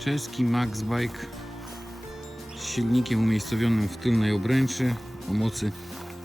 Czeski Max Bike z silnikiem umiejscowionym w tylnej obręczy o mocy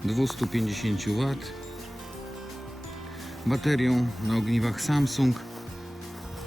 250 W. Baterią na ogniwach Samsung.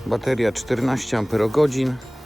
Bateria 14 Ah.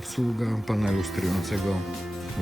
Obsługa panelu sterującego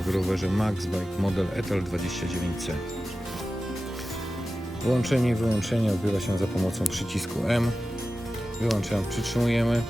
w rowerze Maxbike model Etal 29C. Włączenie i wyłączenie odbywa się za pomocą przycisku M. Wyłączając przytrzymujemy,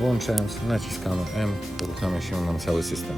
włączając naciskamy M, uruchamia się nam cały system.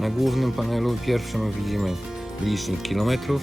Na głównym panelu pierwszym widzimy licznik kilometrów,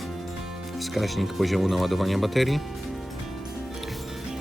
wskaźnik poziomu naładowania baterii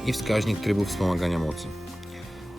i wskaźnik trybu wspomagania mocy.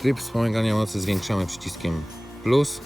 Tryb wspomagania mocy zwiększamy przyciskiem plus.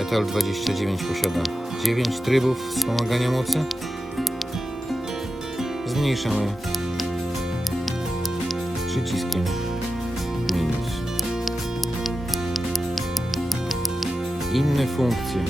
Etal 29 posiada 9 trybów wspomagania mocy. Zmniejszamy przyciskiem minus. Inne funkcje,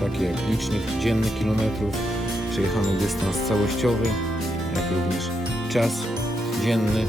takie jak licznik dzienny kilometrów, przejechany dystans całościowy, jak również czas dzienny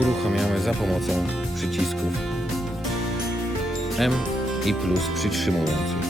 uruchamiamy za pomocą przycisków M i plus przytrzymujących.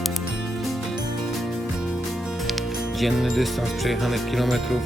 Dzienny dystans przejechanych kilometrów.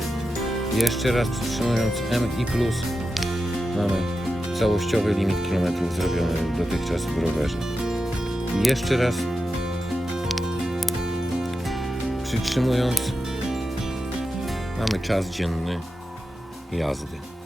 Jeszcze raz przytrzymując M i plus mamy całościowy limit kilometrów zrobiony dotychczas w rowerze. Jeszcze raz przytrzymując mamy czas dzienny jazdy.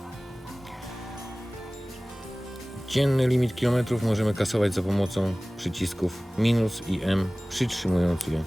Dzienny limit kilometrów możemy kasować za pomocą przycisków minus i M, przytrzymując je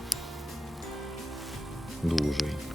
dłużej.